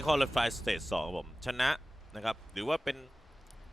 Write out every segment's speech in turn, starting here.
นิคอลและไฟสเตทสองครับผมชนะนะครับ หรือว่าเป็น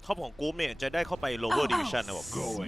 ท็อปของกรุ๊ปเนี่ย จะได้เข้าไป lower division นะครับผม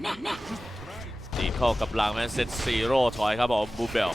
ดีเข้ากับหลังแมนเซตซีโร่ถอยครับผมบูเบล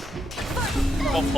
โอ้โห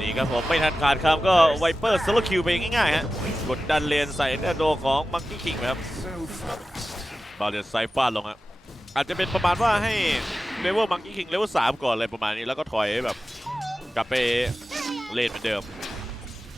นี่ครับผมไม่ทันขาดคำก็ไวเปอร์สโลคิวไปง่ายๆฮะกดดันเลนใส่หน้าโดของมังกี้คิงครับบาเลนไซฟาดลงฮะอาจจะเป็นประมาณว่าให้เลเวลมังกี้คิงเลเวลสามก่อนอะไรประมาณนี้แล้วก็ถอยแบบกลับไปเลนเหมือนเดิม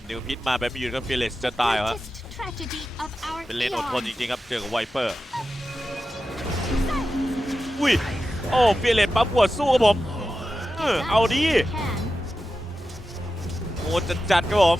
นิวพิทมาแบบไม่ยืนก็ฟิเลสจะตายเหรอฮะเป็นเลนอดทนจริงๆครับเจอกับไวเปอร์อุ้ยโอ้ฟิเลสปั๊มหัวสู้ครับผมเอาดีโอ้จัดจัดๆครับผม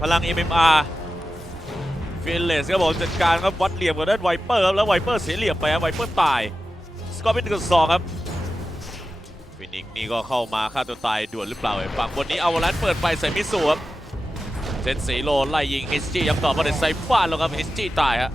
พลัง MMR ฟิเลสครับผมจัดการครับวัดเหลี่ยมกับด้านไวเปอร์ครับแล้วไวเปอร์เสียเหลี่ยมไปครับไวเปอร์ตายสกอร์เป็นหนึ่งต่อสองครับ นิกนี่ก็เข้ามาฆ่าตัวตายด่วนหรือเปล่าฝั่งบนนี้เอาวลันเปิดไฟใส่มิสูครับเซนสีโลไล่ยิงเฮสจีย้ำต่อมาเด็ดไซฟาดแล้วครับเฮสจีตายฮะ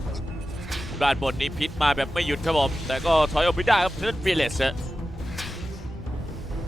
ด้านบนนี้พิษมาแบบไม่หยุดครับผมแต่ก็ถอยออกไม่ได้ครับเพื่อนฟิเลสฮะ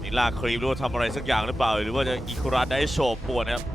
นี่ลากครีมรู้ว่าทำอะไรสักอย่างหรือเปล่า หรือว่าจะอีคุระได้โชว์ปวดนะครับ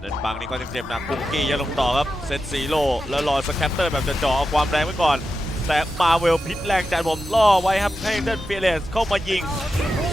เดินบังนี่ก็เจ็บๆหนักกุงกี้ยังลงต่อครับเซนสีโลแล้วรอสแคตเตอร์แบบจะจ่อเอาความแรงไว้ก่อน แต่มาเวลพิษแรงจัดผมล่อไว้ครับให้เดนฟิเลสเข้ามายิง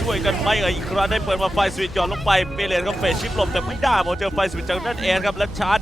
ช่วยกันไหมเอ่ยอีกครั้งได้เปิดมาไฟสวิตช์ย่อนลงไปเปเลนก็เฟสชิปหลบแต่ไม่ได้พอเจอไฟสวิตช์จากนั่นเองครับและชาร์จ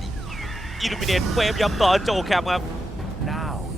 อิลูมิเนตเวฟย้ำต่อโจแคมครับ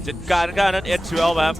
จัดการการนั้นเอชเวลครับ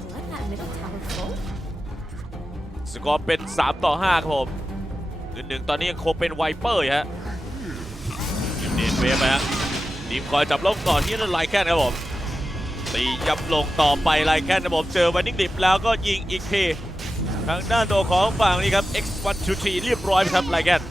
สกอร์เป็น 3 ต่อ 5 ครับผมหนึ่งหนึ่งตอนนี้ยังคงเป็นไวเปอร์อยู่ฮะอิลูมิเนตเวฟไปฮะทีมคอยจับลงก่อที่นั่นไลแคนครับผม ตียับลงต่อไปไลแคนรับผมเจอวันนิ่งดิบแล้วก็ยิงอีกทีทางด้านตัวของฝั่งนี้ครับ X123 เรียบร้อยครับไลแคน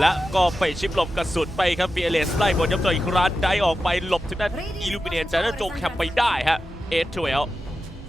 และก็ไปชิปหลบกระสุนไปครับเฟีเลสไล่บนยับตัวอีกครั้งได้ออกไปหลบทางด้านอิลูมิเนตจากด้านโจแคมไปได้ฮะเอทเวล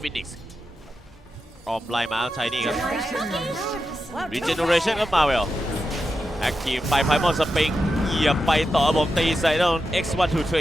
ฟินิกซ์ออมไล่มาใช้นี่ครับรีเจเนอเรชันครับมาเวลแอคทีฟไปไพมอนสปริงเหยียบไปต่อผมตีใส่ด้าน X123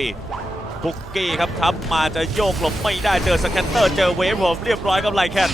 บุกกี้ครับทับมาจะโยกหลบไม่ได้เจอสแคตเตอร์เจอเวฟผมเรียบร้อยกับไลแคน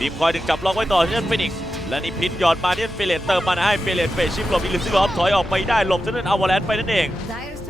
ดีมคอยดึงจับล็อกไว้ต่อที่นั่นฟินิกซ์และนี่พิษหยอดมาที่นั่นเฟเลตเติมมาให้เฟเลตเฟชิปหลบอิลิซิลอฟถอยออกไปได้หลบที่นั่นอาวาแลนไปนั่นเอง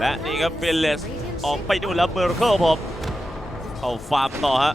และนี่ครับเฟเลสออกไปนู่นแล้วเมอร์เคิลผมเข้าฟาร์มต่อฮะ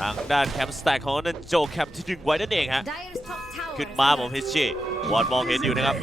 ทางด้านแคมป์สแต็กของนั่นโจแคมป์ที่ดึงไว้นั่นเองฮะขึ้นมาผมฮิชชี่วอดมองเห็นอยู่นะครับ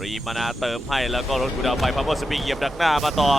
รีมานาเติมให้แล้วก็รถกูดาวไปพัมบอสปริงเหยียบดักหน้ามาต่อ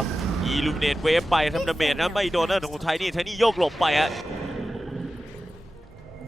อีลูมิเนตเวฟไปทำดาเมจนะไม่โดนนะของไทนี่ไทนี่โยกหลบไปฮะ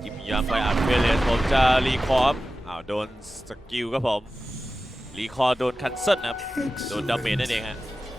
จิมยามไปอัดเฟเลนผมจะรีคอร์ฟอ้าวโดนสกิลครับผมรีคอร์โดนคันเซิลนะครับโดนดาเมจนั่นเองฮะ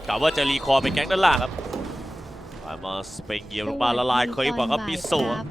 กะว่าจะรีคอร์ไปแก๊งด้านล่างครับไปมาสปริงเหยียบลงมาละลายเคยบอกว่าปิโซครับ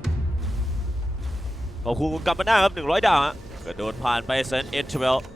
ขอบคุณคุณกลับมาหน้าครับ 100 ดาวฮะกระโดดผ่านไปเซนเอ็นชเวลเอ็น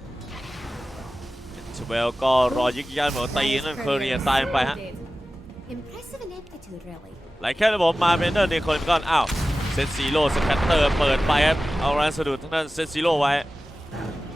ชเวลก็รอยึกยันเหมือนตีนั่นเคอร์เรียตายไปฮะ Impressive ineptitude, really. ไหลแค่ระบบมาเป็นเนอร์ในคนก่อนอ้าวเซนซีโร่สแคตเตอร์เปิดไปครับเอาแรนสะดุดทั้งนั้นเซนซีโร่ไว้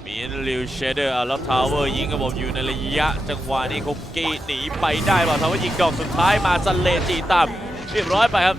มีลิวเชเดอร์เอาแล้วทาวเวอร์ยิงกระบอกอยู่ในระยะ จังหวะนี้คุกกี้หนีไปได้บอกทาวเวอร์ยิงดอกสุดท้ายมาซันเลจีตามเรียบร้อยไปครับ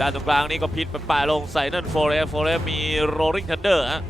ด้านตรงกลางนี้ก็พิษไปป่าลงใส่นั่นโฟเรสโฟเรสมีโรลิงทันเดอร์ฮะ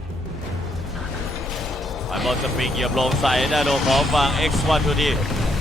ไบอลสปริงเหยียบลงใส่ด้านโดของฝั่ง X1 ดูดี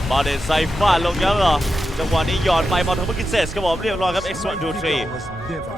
บอลเดนไซฟาดลงย้ำเหรอจังหวะนี้หยอดไปบอลทำให้กินเซสครับผมเรียบร้อยครับ X1 ดูดี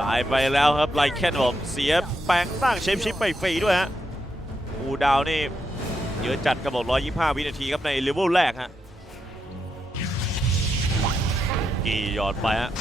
ตายไปแล้วครับไลแคนผมเสียแปลงตั้งเชฟชิปไปฟรีด้วยฮะอูดาวนี่เยอะจัดกระบอก 125 วินาทีครับในเลเวลแรกฮะกี่หยอดไปฮะ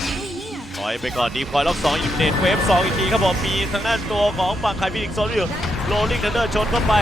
ถอยไปก่อนดีคอยล็อก2อีกเน็ตเวฟ2อีกทีครับผมมีทางด้านตัวของฝั่งไคฟินิกโซนอยู่ โรลลิงเทนเดอร์ชนเข้าไป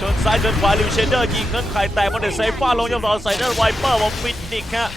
ชนซ้ายชนขวาลิวเชนเดอร์ยิงนั้นไข่แตกมาเด็ดไซฟ้าลงยอมต่อใส่ด้านไวเปอร์ผมฟินิกฮะ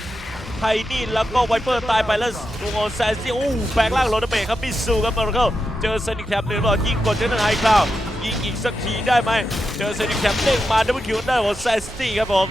ไทนี่แล้วก็ไวเปอร์ตายไปแล้วดูโอแซนซี่โอ้แบกล่างโรดเมย์ครับมิสูครับมาร์เคิลเจอเซนิคแคปหนึ่งบอลยิงกดเจอทางไฮคลาวยิงอีกสักทีได้ไหมเจอเซนิคแคปเด้งมาดับเบิลคิวได้ของแซนซี่ครับผม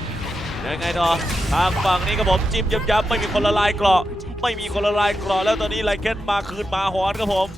ยังไงต่อทางฝั่งนี้ครับผมจิ้มยับยับไม่มีคนละลายเกราะไม่มีคนละลายเกราะแล้วตอนนี้ไลเคนมาคืนมาหอนครับผม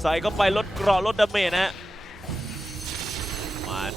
ใส่เข้าไปลดเกราะลดดาเมจนะฮะ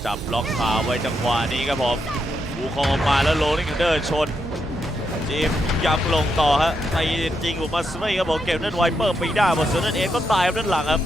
จับล็อกขาไว้จังหวะนี้ครับผมบูคองออกมาแล้วโลลิงเดอร์ชนจิมยับลงต่อฮะไอ้จริงผมมาสไม่ครับผมเก็บนั่นไวเปอร์ไปได้หมดส่วนนั่นเองก็ตายครับด้านหลังครับ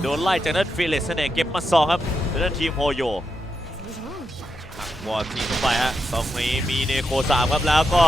โดนไล่จากนั้นฟิเลสเนเก็บมาสองครับจานั้นทีมโฮโยวอร์ทีเข้าไปฮะตรงนี้มีเนโคสามครับแล้วก็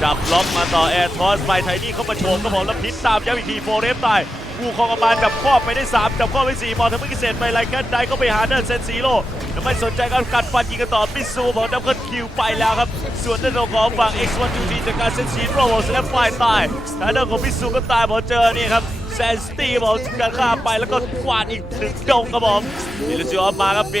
จับล็อกมาต่อแอร์ทอสไปไทนี่เข้ามาโฉมครับผมแล้วพิษตามย้ำอีกทีโฟเรฟตายกูคองอมาจับข้อไปได้ 3 จับข้อไป4มอทำให้กิเศษไปไลแคนได้ก็ไปหาเดินเซนซีโร่แล้วไม่สนใจการกัดฟันยิงกันต่อมิซูบอกดับเบิลคิวไปแล้วครับ ส่วนด้านของฝั่ง X1 2 t จากการเซนซีโร่บอกสแลปไฟตายทางด้านของมิซูก็ตายบอกเจอนี่ครับแซนสตีบอกการฆ่าไปแล้วก็กวาดอีกหนึ่งดงครับผมมิลจิออฟมาครับเปี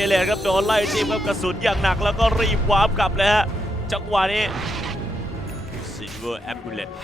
ยเลนครับโดนไล่จิ้มครับกระสุนอย่างหนักแล้วก็รีบวาร์ปกลับเลยฮะจังหวะนี้ Silver Ambulance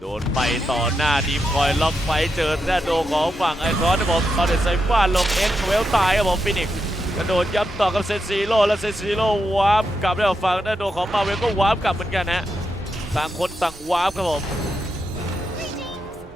โดนไปต่อหน้าดีมคอยล็อกไฟเจอแน่โดของฝั่งไอคอนนะผมตอนเด็ดไซฟ้าลงเอ็กเวลตายครับผมฟินิกซ์กระโดดยับต่อกับเซนซีโร่แล้วเซนซีโร่วาร์ปกลับแล้วฝั่งหน้าโดของมาเวลก็วาร์ปกลับเหมือนกันฮะต่างคนต่างวาร์ปครับผม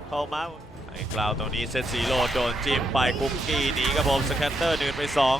เข้ามาไอ้กล่าวตรงนี้เซนซีโร่โดนจิ้มไปคุกกี้หนีครับผมสแคตเตอร์เดินไปสอง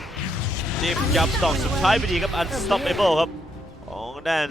จิ้มยับต่อสุดท้ายไปดีครับ unstoppable ครับของด้าน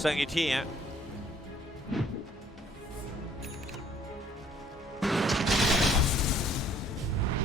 ซังกิที่ฮะ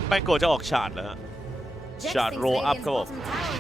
แบงโกจะออกฉาดเหรอฮะ Shot roll up ครับผม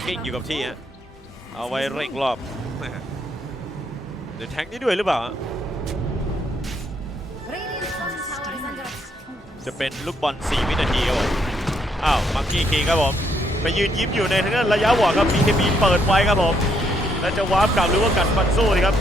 กิ้งอยู่กับที่ฮะเอาไว้เร่งรอบเดี๋ยวแทงนี้ด้วยหรือเปล่าฮะ Radiant's bottom tower is under attack. จะเป็นลูกบอล 4 วินาทีครับผมอ้าว มังกี้คิงครับผม ไปยืนยิ้มอยู่ในทางด้านระยะหว่างครับ BKB เปิดไว้ครับผม แล้วจะวาร์ปกลับหรือว่ากัดฟันสู้ดีครับ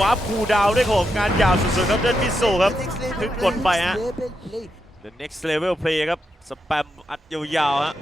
วาร์ปคูดาวด้วยครับงานยาวสุดๆครับเดินพิสูครับถึงกดไปฮะ The next level play ครับสแปมอัดยาวๆฮะ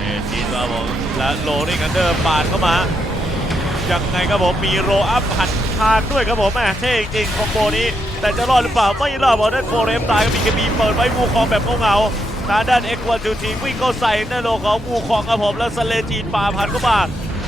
นี่ทีมครับผมและโรนี่กันเดอร์ปาดเข้ามายังไงครับผมมีโรอัพหันทางด้วยครับผมแหมเท่จริงๆคอมโบนี้ แต่จะรอดหรือเปล่าไม่รอดบอลด้านโฟเรมตายก็มีเคบีเปิดไว้วูคองแบบเงาๆ ทางด้านเอ็กวันจูทีวิ่งเข้าใส่หน้าโลของวูคองครับผมแล้วสเลจีนป่าพันเข้ามา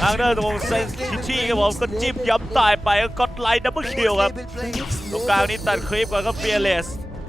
ทางด้านของเซนซิตี้ครับผมก็จิ้มย้ำตายไปก็กดไลท์ดับเบิลคิวครับตรงกลางนี้ตัดคลิปก่อนครับเฟียเลส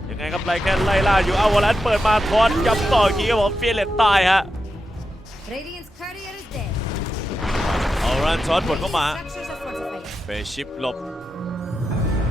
ยังไงครับไลแคนไล่ล่าอยู่เอาวอลันเปิดมาทอนย้ำต่ออีกทีครับผมเฟียเลสตายฮะ Radiant's courier is dead. เอารันทอนผลเข้ามา Structures are fortified. เฟชิปหลบ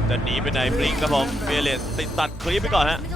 จะหนีไปไหนบลิงครับผมเฟียเลสติดตัดคลิปไปก่อนฮะ Middle tower is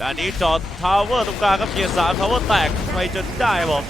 ด้านนี้จอดทาวเวอร์ตรงกลางครับเกียร์สามทาวเวอร์แตกไปจนได้ผม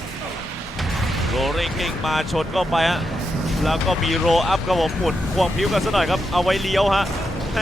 โรลิงกิ้งมาชนเข้าไปฮะแล้วก็มีโรอัพครับผมหมุนควงพิ้วกันซะหน่อยครับเอาไว้เลี้ยวฮะแหม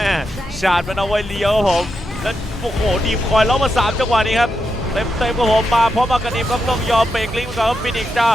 ชาดมันเอาไว้เลี้ยวครับผมแล้วโอ้โหดีมคอยล้อมาสามจังหวะนี้ครับเต็มเต็มครับผมมาเพราะมากระนิมครับต้องยอมเบรกลิงก์ก่อนครับฟินิกซ์จะ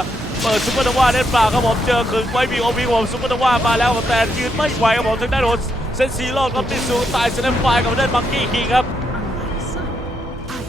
เปิดซุปเปอร์นวาเล่นปลาครับผมเจอขึงไว้มีโอวีผมซุปเปอร์นวามาแล้วแต่ยืนไม่ไหวครับผมทางด้านโดนเซนซีโร่ครับที่สูงตายเซนฟไฟกับทางด้านมังกี้คิงครับ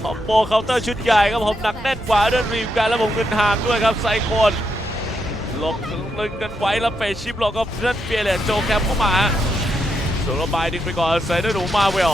คอมโบเคาน์เตอร์ชุดใหญ่ครับผมหนักแน่นกว่าด้วยรีมกันแล้วผมเงินห่างด้วยครับไซโคนหลบลึงกันไว้แล้วเฟชิปหลอกก็เพื่อนเปียเลตโจแคปเข้ามาส่วนระบายดึงไปก่อนใส่ด้วยหนูมาเวล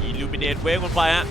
อิลูมิเนตเวฟกันไปฮะ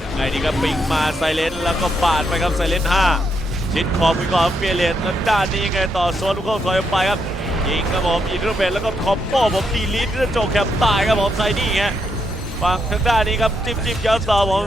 ยังไงดีครับปิงมาไซเลนแล้วก็ปาดไปครับไซเลน5ชิดขอบไปก่อนเปียเลตแล้วด้านนี้ยังไงต่อโซนลูกเข้าถอยไปครับยิงครับผมอินเทอร์เบนแล้วก็คอมโบผมดีลิทเรื่องโจแคปตายครับผมไซนี่ฮะ ฝั่งทางด้านนี้ครับจิ้มจิ้มย้อนต่อผม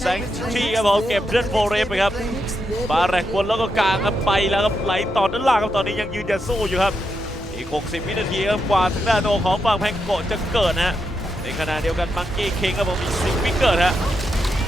แสงที่ครับผมเก็บเลือดโฟเรฟไปครับบาแรกบนแล้วก็กลางครับไปแล้วครับไหลต่อด้านล่างครับตอนนี้ยังยืนจะสู้อยู่ครับ อีก 60 วินาทีครับกว่าทางด้านโนของฝั่งแพงโกะจะเกิดนะฮะในขณะเดียวกันมังกี้เคงครับผมอีก10วิเกิดฮะ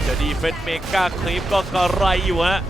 จะดีเฟนเมกาคลิปก็กระไรอยู่ฮะ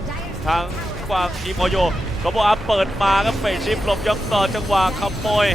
ทางฝั่งทีมโอโยก็บอกอัพเปิดมาครับเฟชิปหลบยองต่อจังหวะขโมย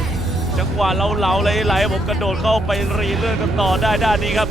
จังหวะเหลาๆไหลๆผมกระโดดเข้าไปรีเลื่อนกันต่อได้ด้านนี้ครับ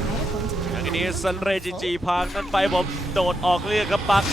อย่างนี้ซันเรจิจีพางนั้นไปผมโดดออกเรียกครับปัก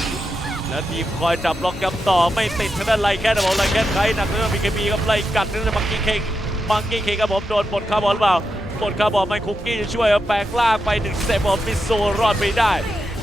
แล้วทีมคอยจับล็อกย้ำต่อไม่ติดทางด้านไลแคนนะผมไลแคนใครหนักเรื่องมีเคบีครับไล่กัดนั่นมังกี้เคงมังกี้เคงครับผมโดนปลดคาร์บอนหรือเปล่าปลดคาร์บอนไม่คุกกี้จะช่วยเอาแปลงล่างไปหนึ่งเต็ปผมมิโซรอดไปได้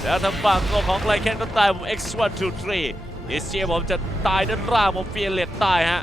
แล้วทางฝั่งของไลแคนก็ตายผม X1 2 3เอเชียผมจะตายด้านล่างผมเฟียเลตตายฮะ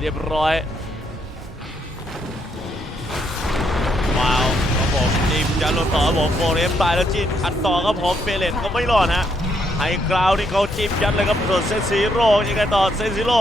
เรียบร้อย ครับผมจิมยันลงต่อครับผมโฟเรตายแล้วจิ้มอัดต่อครับผมเฟเลตก็ไม่รอดฮะไฮกราวนี่เขาจิ้มยัดเลยครับโดนเซนซิโร่ยังไงต่อเซนซิโร่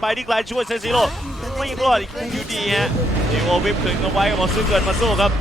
ไปที่ไกลช่วยเซนซิโร่ไม่รอดอีกอยู่ดีฮะอีโอวิปถึงเอาไว้ครับผมซื้อเกินมาสู้ครับ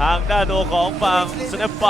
ทางด้านโดของฝั่งสแนปไฟ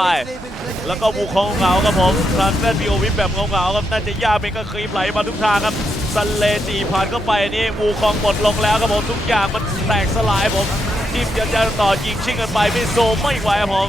แล้วก็บูคองเหงาครับผมทางด้านบีโอวิปแบบเหงาๆครับน่าจะยากเป็นก็ครีมไหลมาทุกทางครับซันเลจีผ่านเข้าไปนี่บูคองหมดลงแล้วครับผมทุกอย่างมันแตกสลายผม ทีมยันยันต่อยิงชิงกันไปไม่โซไม่ไหวครับผม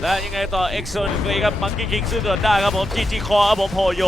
และยังไงต่อ e x o n กรีครับมังกี้คิงซึ่งเกิดได้ครับผม GG คอครับผมโฮโย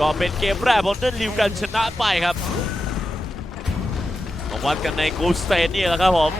ก็เป็นเกมแรกผมเดินลิวกันชนะไปครับมาวัดกันในกรุ๊ปสเตจนี่แหละครับผม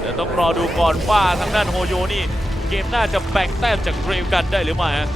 เดี๋ยวต้องรอดูก่อนว่าทางด้านโฮโยนี่ เกมหน้าจะแบ่งแต้มจากเรวกันได้หรือไม่ฮะ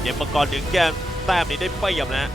เกมมาก่อนถึงแกมแต้มนี้ได้เปรียบนะ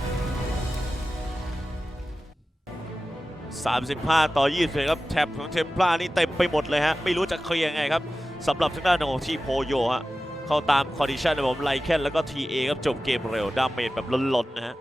35 ต่อ 20ครับแท็บของเทมพลานี่เต็มไปหมดเลยฮะ ไม่รู้จะเคลียร์ยังไงครับสำหรับทางด้านของทีมโฮโยฮะ เข้าตามคอนดิชันนะผมไลแคนแล้วก็ TA ครับจบเกมเร็วดาเมจแบบล้นๆนะฮะ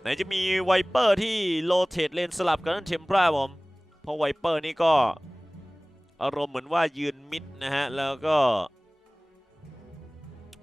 ไหนจะมีไวเปอร์ที่โลเทตเลนสลับกับนั่นเทมพลาผมเพราะไวเปอร์นี่ก็อารมณ์เหมือนว่ายืนมิดนะฮะ แล้วก็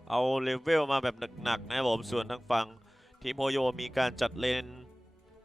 เอาเลเวลมาแบบหนักๆนะครับผมส่วนทางฝั่งทีมโฮโยมีการจัดเลน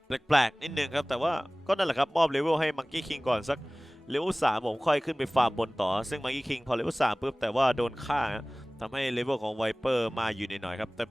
แปลกๆนิดนึงครับ แต่ว่าก็นั่นแหละครับ มอบเลเวลให้มังกี้คิงก่อนสักเลเวลสามผมค่อยขึ้นไปฟาร์มบนต่อ ซึ่งมังกี้คิงพอเลเวลสามปุ๊บแต่ว่าโดนฆ่าฮะทำให้เลเวลของไวเปอร์มาอยู่นหน่อยๆครับ แต่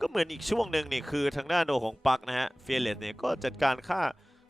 ก็เหมือนอีกช่วงหนึ่งนี่คือทางด้านโดของปักนะฮะเฟียเลสเนี่ยก็จัดการฆ่า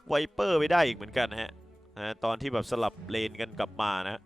ไวเปอร์ไปได้อีกเหมือนกันนะฮะนะตอนที่แบบสลับเลนกันกลับมานะ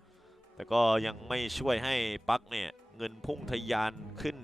แต่ก็ยังไม่ช่วยให้ปักเนี่ยเงินพุ่งทะยานขึ้น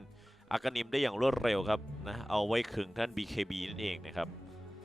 อากานิมได้อย่างรวดเร็วครับนะเอาไว้ขึงท่าน BKB นั่นเองนะครับ